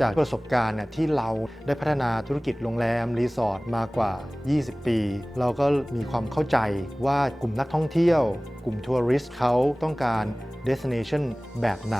จากประสบการณ์เนี่ยที่เราได้พัฒนาธุรกิจโรงแรมรีสอร์ทมากว่า 20 ปี เราก็มีความเข้าใจว่ากลุ่มนักท่องเที่ยว กลุ่มทัวริสต์เขาต้องการ destination แบบไหน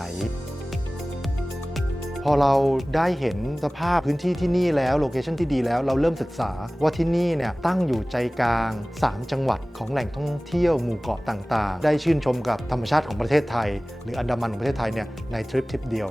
พอเราได้เห็นสภาพพื้นที่ที่นี่แล้วโลเคชันที่ดีแล้วเราเริ่มศึกษาว่าที่นี่เนี่ยตั้งอยู่ใจกลาง 3 จังหวัดของแหล่งท่องเที่ยวหมู่เกาะต่างๆ ได้ชื่นชมกับธรรมชาติของประเทศไทย หรืออันดามันของประเทศไทยเนี่ยในทริปทริปเดียว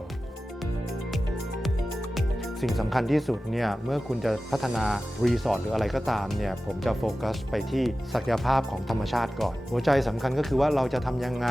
สิ่งสำคัญที่สุดเนี่ยเมื่อคุณจะพัฒนารีสอร์ทหรืออะไรก็ตามเนี่ยผมจะโฟกัสไปที่ศักยภาพของธรรมชาติก่อน หัวใจสำคัญก็คือว่าเราจะทำยังไง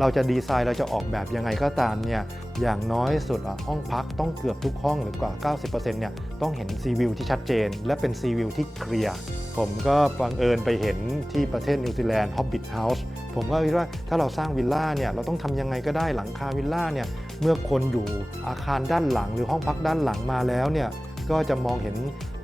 เราจะดีไซน์เราจะออกแบบยังไงก็ตามเนี่ยอย่างน้อยสุดอะห้องพักต้องเกือบทุกห้องหรือกว่า 90%เนี่ยต้องเห็นซีวิวที่ชัดเจน และเป็นซีวิวที่เคลียร์ ผมก็บังเอิญไปเห็นที่ประเทศนิวซีแลนด์ Hobbit House ผมก็คิดว่าถ้าเราสร้างวิลล่าเนี่ยเราต้องทำยังไงก็ได้หลังคาวิลล่าเนี่ยเมื่อคนอยู่อาคารด้านหลังหรือห้องพักด้านหลังมาแล้วเนี่ยก็จะมองเห็น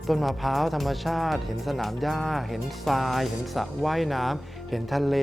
ต้นมะพร้าวธรรมชาติ เห็นสนามหญ้า เห็นทราย เห็นสระว่ายน้ำเห็นทะเล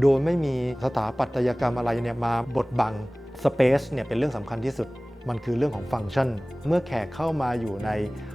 โดยไม่มีสถาปัตยกรรมอะไรเนี่ยมาบดบังสเปซเนี่ยเป็นเรื่องสำคัญที่สุด มันคือเรื่องของฟังก์ชัน เมื่อแขกเข้ามาอยู่ใน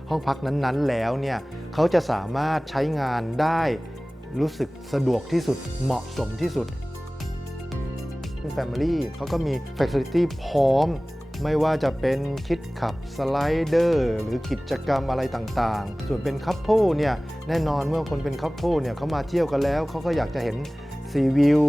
ห้องพักนั้นๆ แล้วเนี่ยเขาจะสามารถใช้งานได้รู้สึกสะดวกที่สุดเหมาะสมที่สุด Family เขาก็มี Facility พร้อม ไม่ว่าจะเป็นคิดขับสไลเดอร์หรือกิจกรรมอะไรต่างๆ ส่วนเป็นคัพ p พ e เนี่ยแน่นอนเมื่อคนเป็นคัพ p พ e เนี่ยเขามาเที่ยวกันแล้วเขาก็อยากจะเห็นซีวิว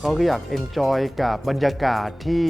เขาก็อยากเอนจอยกับบรรยากาศที่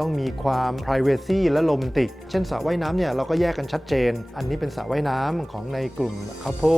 ต้องมีความ p r i เวซีและโรแมนติก เช่นสระว่ายน้ำเนี่ยเราก็แยกกันชัดเจน อันนี้เป็นสระว่ายน้ำของในกลุ่มคัพ p พ e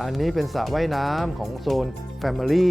อันนี้เป็นสระว่ายน้ำของโซน Family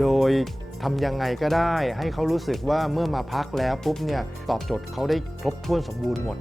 โดยทำยังไงก็ได้ให้เขารู้สึกว่าเมื่อมาพักแล้วปุ๊บเนี่ยตอบโจทย์เขาได้ครบถ้วนสมบูรณ์หมด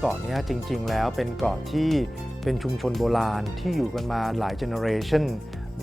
เกาะนี้จริงๆ แล้วเป็นเกาะที่เป็นชุมชนโบราณที่อยู่กันมาหลายเจเนอเรชัน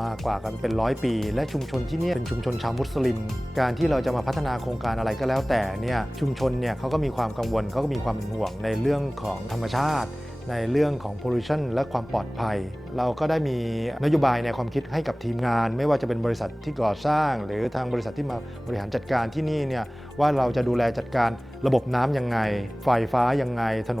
มากว่ากันเป็นร้อยปี และชุมชนที่นี่เป็นชุมชนชาวมุสลิม การที่เราจะมาพัฒนาโครงการอะไรก็แล้วแต่เนี่ยชุมชนเนี่ยเขาก็มีความกังวลเขาก็มีความเป็นห่วงในเรื่องของธรรมชาติ ในเรื่องของ pollution และความปลอดภัย เราก็ได้มีนโยบายในความคิดให้กับทีมงาน ไม่ว่าจะเป็นบริษัทที่ก่อสร้าง หรือทางบริษัทที่มาบริหารจัดการที่นี่เนี่ยว่าเราจะดูแลจัดการระบบน้ำยังไง ไฟฟ้ายังไง ถน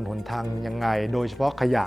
นหนทางยังไง โดยเฉพาะขยะ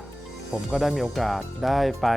ผมก็ได้มีโอกาสได้ไป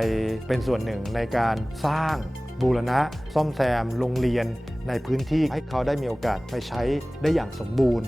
เป็นส่วนหนึ่งในการสร้างบูรณะ ซ่อมแซมโรงเรียนในพื้นที่ให้เขาได้มีโอกาสไปใช้ได้อย่างสมบูรณ์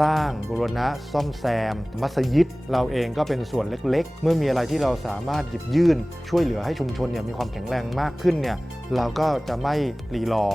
สร้างบูรณะซ่อมแซม มัสยิด เราเองก็เป็นส่วนเล็ก ๆ เมื่อมีอะไรที่เราสามารถหยิบยื่น ช่วยเหลือให้ชุมชนเนี่ยมีความแข็งแรงมากขึ้นเนี่ยเราก็จะไม่รีรอ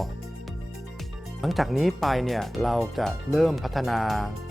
หลังจากนี้ไปเนี่ยเราจะเริ่มพัฒนา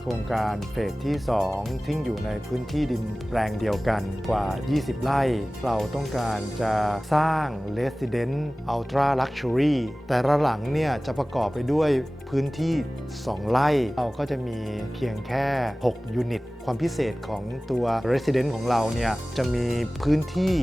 โครงการเฟสที่ 2 ที่อยู่ในพื้นที่ดินแปลงเดียวกันกว่า 20 ไร่ เราต้องการจะสร้าง Resident Ultra Luxury แต่ละหลังเนี่ยจะประกอบไปด้วยพื้นที่ 2 ไร่ เราก็จะมีเพียงแค่ 6 ยูนิต ความพิเศษของตัว Resident ของเราเนี่ยจะมีพื้นที่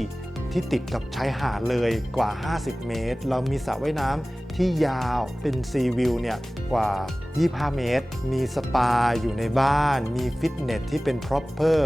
ที่ติดกับชายหาดเลยกว่า 50 เมตร เรามีสระว่ายน้ำ ที่ยาวเป็นซีวิวเนี่ยกว่า 25 เมตร มีสปาอยู่ในบ้าน มีฟิตเนสที่เป็น proper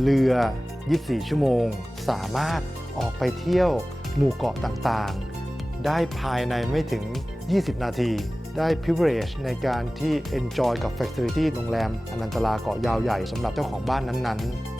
เรือ 24 ชั่วโมง สามารถออกไปเที่ยวหมู่เกาะต่างๆ ได้ภายในไม่ถึง 20 นาทีได้ privilege ในการที่ enjoy กับ facility โรงแรมอนันตลาเกาะยาวใหญ่สำหรับเจ้าของบ้านนั้นๆ